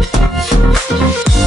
Música